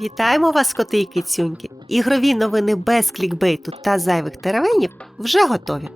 Вітаємо вас, коти і кицюньки! Ігрові новини без клікбейту та зайвих теревенів вже готові.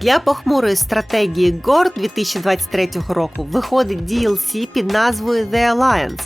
Для похмурої стратегії GOR 2023 року виходить DLC під назвою The Alliance.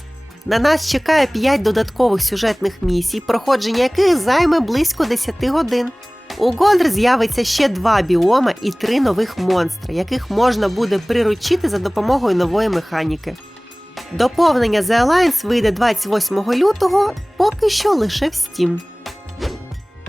На нас чекає 5 додаткових сюжетних місій, проходження яких займе близько 10 годин. У Гондр з'явиться ще два біома і три нових монстри, яких можна буде приручити за допомогою нової механіки. Доповнення The Alliance вийде 28 лютого, поки що лише в Steam.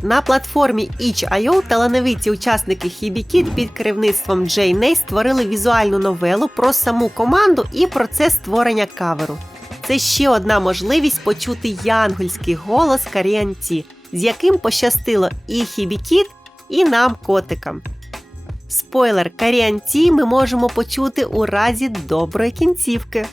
На платформі itch.io талановиті учасники Hibikid під керівництвом Джей Ней створили візуальну новелу про саму команду і процес створення каверу. Це ще одна можливість почути янгольський голос Каріанті, з яким пощастило і Хібікіт, і нам котикам. Спойлер, Каріанті ми можемо почути у разі доброї кінцівки.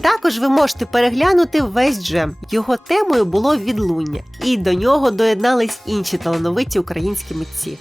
Також ви можете переглянути весь джем. Його темою було відлуння, і до нього доєднались інші талановиті українські митці.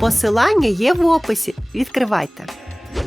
Посилання є в описі. Відкривайте.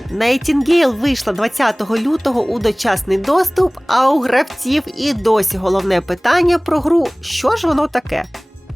Найтінгейл вийшла 20 лютого у дочасний доступ, а у гравців і досі головне питання про гру що ж воно таке.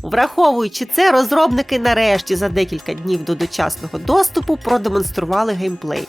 Враховуючи це, розробники нарешті за декілька днів до дочасного доступу продемонстрували геймплей.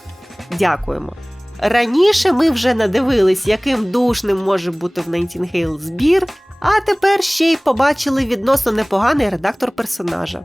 Дякуємо. Раніше ми вже надивились, яким душним може бути в Nightingale збір, а тепер ще й побачили відносно непоганий редактор персонажа.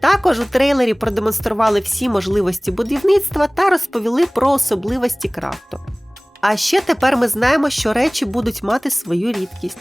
Також у трейлері продемонстрували всі можливості будівництва та розповіли про особливості крафту. А ще тепер ми знаємо, що речі будуть мати свою рідкість.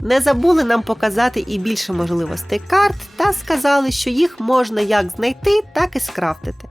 Не забули нам показати і більше можливостей карт та сказали, що їх можна як знайти, так і скрафтити.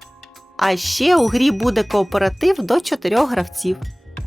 А ще у грі буде кооператив до 4 гравців.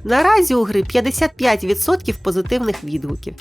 Наразі у гри 55% позитивних відгуків.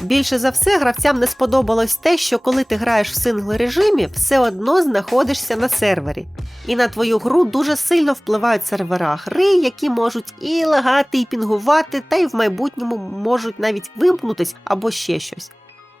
Більше за все, гравцям не сподобалось те, що коли ти граєш в сингл режимі, все одно знаходишся на сервері, і на твою гру дуже сильно впливають сервера гри, які можуть і лагати, і пінгувати, та й в майбутньому можуть навіть вимкнутись або ще щось.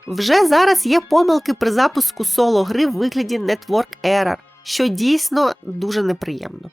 Вже зараз є помилки при запуску соло гри в вигляді Network Error, що дійсно дуже неприємно.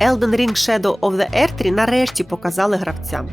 Elden Ring Shadow of the Erdtree нарешті показали гравцям.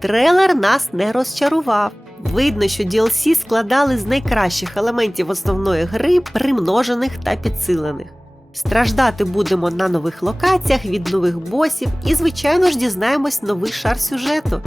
Трейлер нас не розчарував. Видно, що DLC складали з найкращих елементів основної гри, примножених та підсилених. Страждати будемо на нових локаціях від нових босів і, звичайно ж, дізнаємось новий шар сюжету.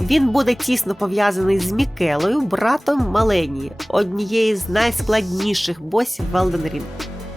Він буде тісно пов'язаний з Мікелою, братом Маленії, однієї з найскладніших босів в Elden Ring.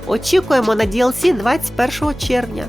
Очікуємо на DLC 21 червня.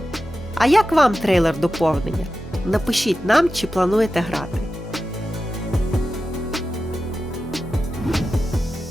А як вам трейлер доповнення? Напишіть нам, чи плануєте грати.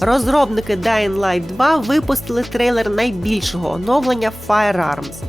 Розробники Dying Light 2 випустили трейлер найбільшого оновлення Firearms.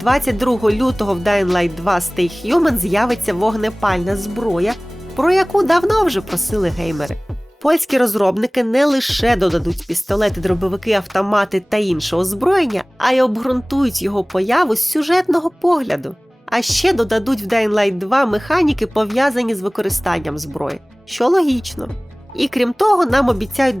22 лютого в Dying Light 2 Stay Human з'явиться вогнепальна зброя, про яку давно вже просили геймери. Польські розробники не лише додадуть пістолети, дробовики, автомати та інше озброєння, а й обґрунтують його появу з сюжетного погляду. А ще додадуть в Dying Light 2 механіки, пов'язані з використанням зброї, що логічно. І крім того, нам обіцяють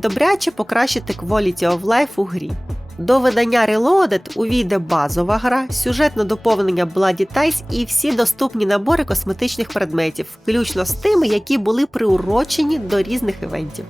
добряче покращити Quality of Life у грі. До видання Reloaded увійде базова гра, сюжетне доповнення Bloody Ties і всі доступні набори косметичних предметів, включно з тими, які були приурочені до різних івентів.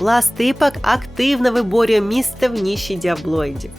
Ластипак активно виборює місце в ніші діаблоїдів.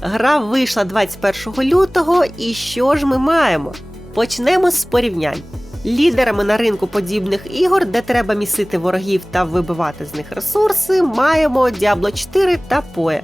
Гра вийшла 21 лютого, і що ж ми маємо? Почнемо з порівнянь. Лідерами на ринку подібних ігор, де треба місити ворогів та вибивати з них ресурси, маємо Diablo 4 та PoE.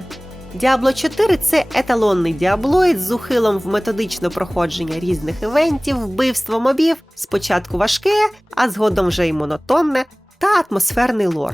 Diablo 4 це еталонний діаблоїд з ухилом в методичне проходження різних івентів, вбивство мобів, спочатку важке, а згодом вже й монотонне, та атмосферний лор.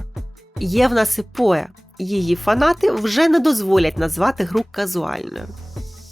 Є в нас і PoE. Її фанати вже не дозволять назвати гру казуальною.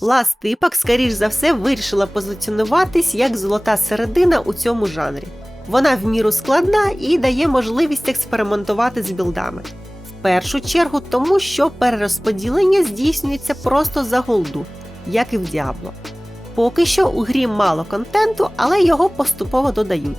Last Epoch, скоріш за все, вирішила позиціонуватись як золота середина у цьому жанрі. Вона в міру складна і дає можливість експериментувати з білдами. Першу чергу тому, що перерозподілення здійснюється просто за голду, як і в Діабло. Поки що у грі мало контенту, але його поступово додають.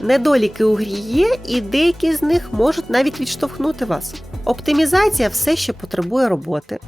Недоліки у грі є, і деякі з них можуть навіть відштовхнути вас. Оптимізація все ще потребує роботи.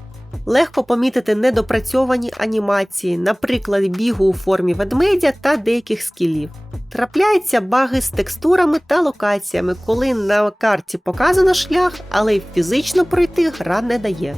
Легко помітити недопрацьовані анімації, наприклад, бігу у формі ведмедя та деяких скілів. Трапляються баги з текстурами та локаціями, коли на карті показано шлях, але й фізично пройти гра не дає.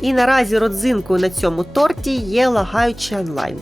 І наразі родзинкою на цьому торті є лагаючий онлайн.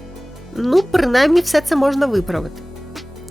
Ну, принаймні, все це можна виправити.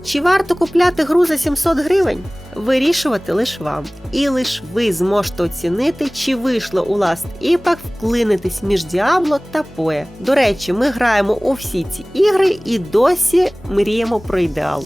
Чи варто купляти гру за 700 гривень? Вирішувати лише вам. І лише ви зможете оцінити, чи вийшло у Last Epoch вклинитись між Діабло та Поє. До речі, ми граємо у всі ці ігри і досі мріємо про ідеал.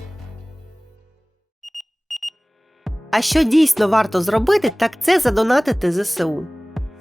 А що дійсно варто зробити, так це задонатити ЗСУ.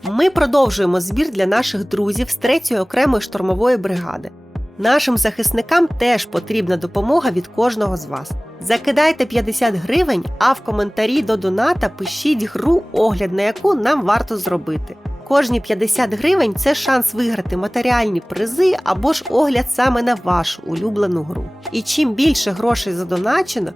Ми продовжуємо збір для наших друзів з 3-ї окремої штурмової бригади. Нашим захисникам теж потрібна допомога від кожного з вас. Закидайте 50 гривень, а в коментарі до доната пишіть гру, огляд на яку нам варто зробити. Кожні 50 гривень це шанс виграти матеріальні призи або ж огляд саме на вашу улюблену гру. І чим більше грошей задоначено,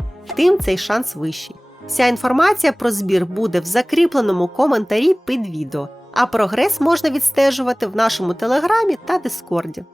тим цей шанс вищий. Вся інформація про збір буде в закріпленому коментарі під відео, а прогрес можна відстежувати в нашому телеграмі та дискорді.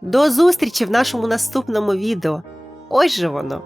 До зустрічі в нашому наступному відео. Ось же воно.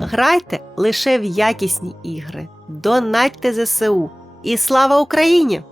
Грайте лише в якісні ігри, донатьте ЗСУ і слава Україні!